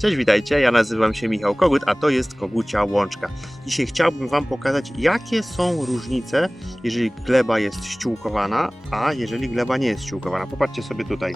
Cześć, witajcie, ja nazywam się Michał Kogut, a to jest Kogucia Łączka. Dzisiaj chciałbym Wam pokazać, jakie są różnice, jeżeli gleba jest ściółkowana, a jeżeli gleba nie jest ściółkowana. Popatrzcie sobie tutaj.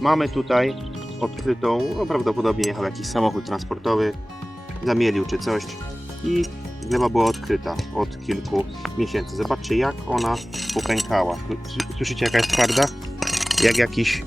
Mamy tutaj odkrytą, no prawdopodobnie jechał jakiś samochód transportowy, zamielił czy coś i gleba była odkryta od kilku miesięcy. Zobaczcie, jak ona popękała. Słyszycie, jaka jest twarda? Jak jakiś,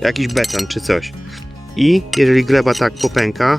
jakiś beton czy coś. I jeżeli gleba tak popęka,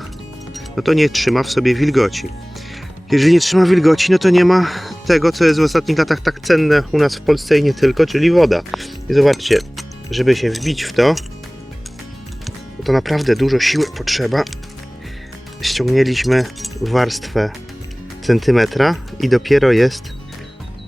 no to nie trzyma w sobie wilgoci. Jeżeli nie trzyma wilgoci, no to nie ma tego, co jest w ostatnich latach tak cenne u nas w Polsce i nie tylko, czyli woda. I zobaczcie, żeby się wbić w to, to naprawdę dużo siły potrzeba. Ściągnęliśmy warstwę centymetra i dopiero jest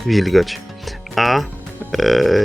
wilgoć. A e,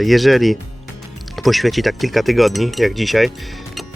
jeżeli poświeci tak kilka tygodni, jak dzisiaj,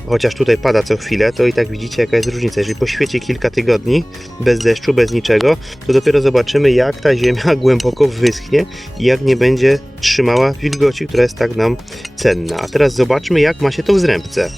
chociaż tutaj pada co chwilę, to i tak widzicie jaka jest różnica. Jeżeli poświeci kilka tygodni bez deszczu, bez niczego, to dopiero zobaczymy jak ta ziemia głęboko wyschnie i jak nie będzie trzymała wilgoci, która jest tak nam cenna. A teraz zobaczmy jak ma się to w zrębce.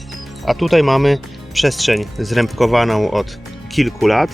A tutaj mamy przestrzeń zrębkowaną od kilku lat,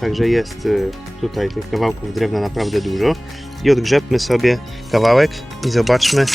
także jest y, tutaj tych kawałków drewna naprawdę dużo. I odgrzebmy sobie kawałek i zobaczmy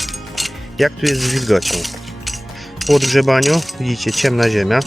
jak tu jest z wilgocią. Po odgrzebaniu widzicie ciemna ziemia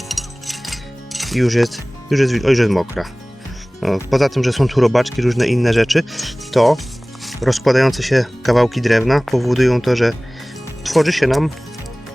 i już jest, już jest, już jest mokra. No, poza tym, że są tu robaczki, różne inne rzeczy, to rozkładające się kawałki drewna powodują to, że tworzy się nam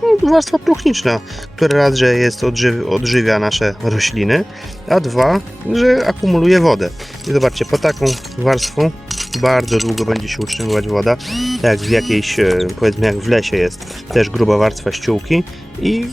no, warstwa próchniczna, która raz, że jest odżyw, odżywia nasze rośliny, a dwa, że akumuluje wodę. I zobaczcie, po taką warstwą bardzo długo będzie się utrzymywać woda, tak jak w jakiejś, e, powiedzmy jak w lesie jest też gruba warstwa ściółki i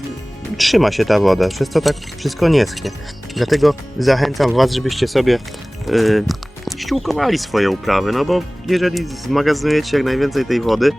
trzyma się ta woda, przez to tak wszystko nie schnie. Dlatego zachęcam Was, żebyście sobie yy, ściółkowali swoje uprawy, no bo jeżeli zmagazynujecie jak najwięcej tej wody,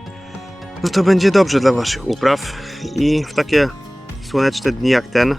no to będzie dobrze dla Waszych upraw. I w takie słoneczne dni jak ten,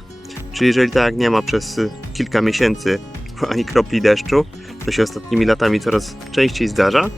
czyli jeżeli tak nie ma przez kilka miesięcy ani kropli deszczu, to się ostatnimi latami coraz częściej zdarza,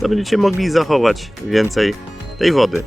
to będziecie mogli zachować więcej tej wody.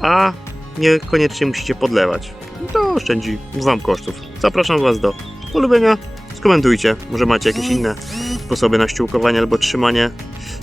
A niekoniecznie musicie podlewać. To oszczędzi Wam kosztów. Zapraszam Was do polubienia. Skomentujcie, może macie jakieś inne sposoby na ściółkowanie albo trzymanie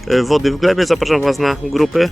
e, wody w glebie. Zapraszam Was na grupy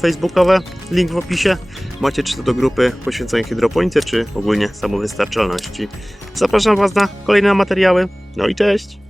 facebookowe, link w opisie. Macie czy to do grupy poświęconej hydroponice, czy ogólnie samowystarczalności. Zapraszam Was na kolejne materiały. No i cześć!